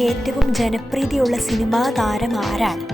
ഏറ്റവും ജനപ്രീതിയുള്ള സിനിമാ താരം ആരാണ്?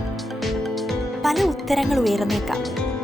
പല ഉത്തരങ്ങൾ ഉയർന്നേക്കാം.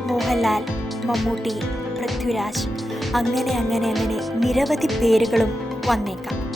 മോഹൻലാൽ മമ്മൂട്ടി പൃഥ്വിരാജ് അങ്ങനെ അങ്ങനെ അങ്ങനെ നിരവധി പേരുകളും വന്നേക്കാം.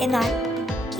എന്നാൽ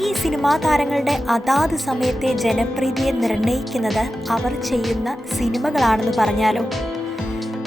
ഈ സിനിമാ താരങ്ങളുടെ അതാത് സമയത്തെ ജനപ്രീതിയെ നിർണയിക്കുന്നത് അവർ ചെയ്യുന്ന സിനിമകളാണെന്ന് പറഞ്ഞാലോ?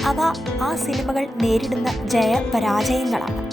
അവ ആ സിനിമകൾ നേരിടുന്ന ജയപരാജയങ്ങളാണ്.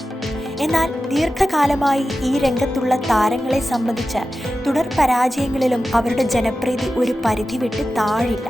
എന്നാൽ ദീർഘകാലമായി ഈ രംഗത്തുള്ള താരങ്ങളെ സംബന്ധിച്ച് തുടർ പരാജയങ്ങളിലും അവരുടെ ജനപ്രീതി ഒരു പരിധി വിട്ട് താഴില്ല.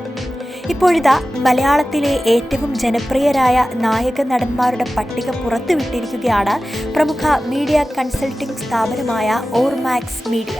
ഇപ്പോഴിതാ മലയാളത്തിലെ ഏറ്റവും ജനപ്രിയരായ നായക നടന്മാരുടെ പട്ടിക പുറത്തുവിട്ടിരിക്കുകയാണ് പ്രമുഖ മീഡിയ കൺസൾട്ടിംഗ് സ്ഥാപനമായ ഓർമാക്സ് മീഡിയ.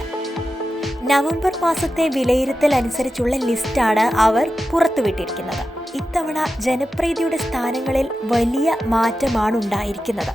നവംബർ മാസത്തെ വിലയിരുത്തൽ അനുസരിച്ചുള്ള ലിസ്റ്റാണ് അവർ പുറത്തുവിട്ടിരിക്കുന്നത്. ഇത്തവണ ജനപ്രീതിയുടെ സ്ഥാനങ്ങളിൽ വലിയ മാറ്റമാണ് ഉണ്ടായിരിക്കുന്നത്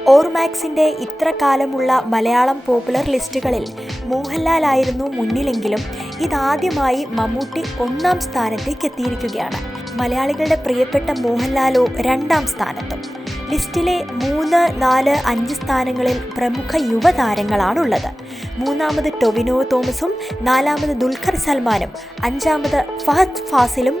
ഓർമാക്സിന്റെ ഇത്ര കാലമുള്ള മലയാളം പോപ്പുലർ ലിസ്റ്റുകളിൽ മോഹൻലാൽ ആയിരുന്നു മുന്നിലെങ്കിലും ഇതാദ്യമായി മമ്മൂട്ടി ഒന്നാം സ്ഥാനത്തേക്ക് എത്തിയിരിക്കുകയാണ് മലയാളികളുടെ പ്രിയപ്പെട്ട മോഹൻലാലോ രണ്ടാം സ്ഥാനത്തും. ലിസ്റ്റിലെ മൂന്ന് നാല് അഞ്ച് സ്ഥാനങ്ങളിൽ പ്രമുഖ യുവതാരങ്ങളാണുള്ളത്. മൂന്നാമത് ടൊവിനോ തോമസും നാലാമത് ദുൽഖർ സൽമാനും അഞ്ചാമത് ഫഹദ് ഫാസിലും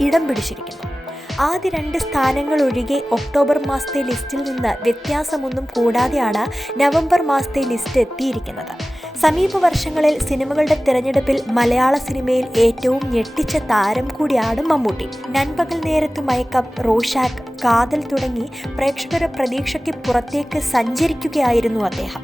ഇടം പിടിച്ചിരിക്കുന്നു. ആദ്യ രണ്ട് സ്ഥാനങ്ങൾ ഒഴികെ ഒക്ടോബർ മാസത്തെ ലിസ്റ്റിൽ നിന്ന് വ്യത്യാസമൊന്നും കൂടാതെയാണ് നവംബർ മാസത്തെ ലിസ്റ്റ് എത്തിയിരിക്കുന്നത്. സമീപ വർഷങ്ങളിൽ സിനിമകളുടെ തിരഞ്ഞെടുപ്പിൽ മലയാള സിനിമയിൽ ഏറ്റവും ഞെട്ടിച്ച താരം കൂടിയാണ് മമ്മൂട്ടി. നൻപകൽ നേരത്ത് മയക്കം റോഷാക്ക് കാതൽ തുടങ്ങി പ്രേക്ഷകരുടെ പ്രതീക്ഷയ്ക്ക് പുറത്തേക്ക് സഞ്ചരിക്കുകയായിരുന്നു അദ്ദേഹം.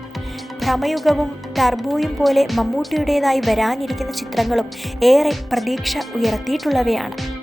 ഭ്രമയുഗവും ടർബോയും പോലെ മമ്മൂട്ടിയുടേതായി വരാനിരിക്കുന്ന ചിത്രങ്ങളും ഏറെ പ്രതീക്ഷ ഉയർത്തിയിട്ടുള്ളവയാണ്.